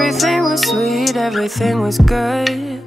Everything was sweet, everything was good.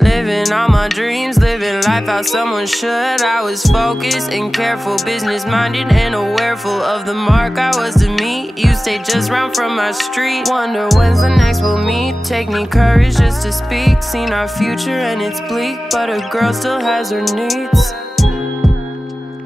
Living all my dreams, living life how someone should. I was focused and careful, business minded and awareful of the mark I was to meet. You stayed just round from my street. Wonder when's the next we'll meet. Take me courage just to speak. Seen our future and it's bleak, but a girl still has her needs.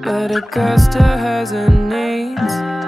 But a girl still has her needs.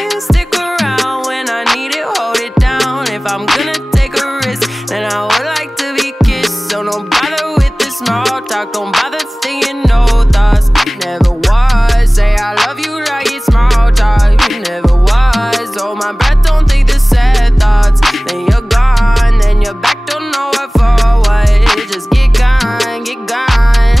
Talk. Don't bother thinking no thoughts. Never was. Say I love you like it's small talk. Never was. Hold my breath. Don't think the sad thoughts. Then you're gone. Then you're back. Don't know what for what. Just get gone. Get gone.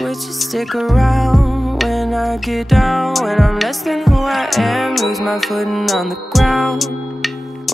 Would you stick around when I get down? When I'm less than who I am, lose my footing on the ground.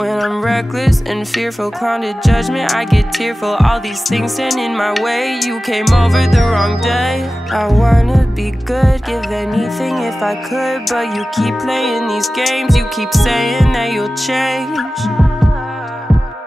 When I'm reckless and fearful, clown to judgment, I get tearful. All these things stand in my way. You came over the wrong day. I wanna be good, give anything if I could, but you keep playing these games. You keep saying that you'll change,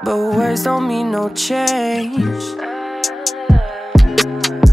but words don't mean no change.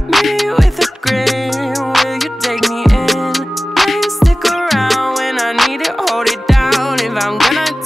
Me with a grin, will you take me in? Please stick around when I need it, hold it down. If I'm gonna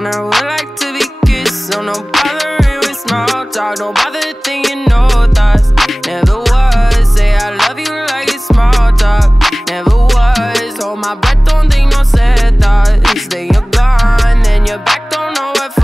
and I would like to be kissed, so no bothering with small talk. Don't bother thinking no thoughts. Never was. Say I love you like it's small talk. Never was. Hold my breath, don't think no sad thoughts. Then you're gone, then you're back, don't know what for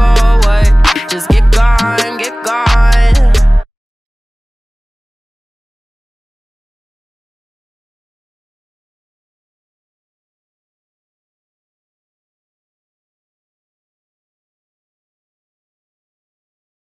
what. Just get gone.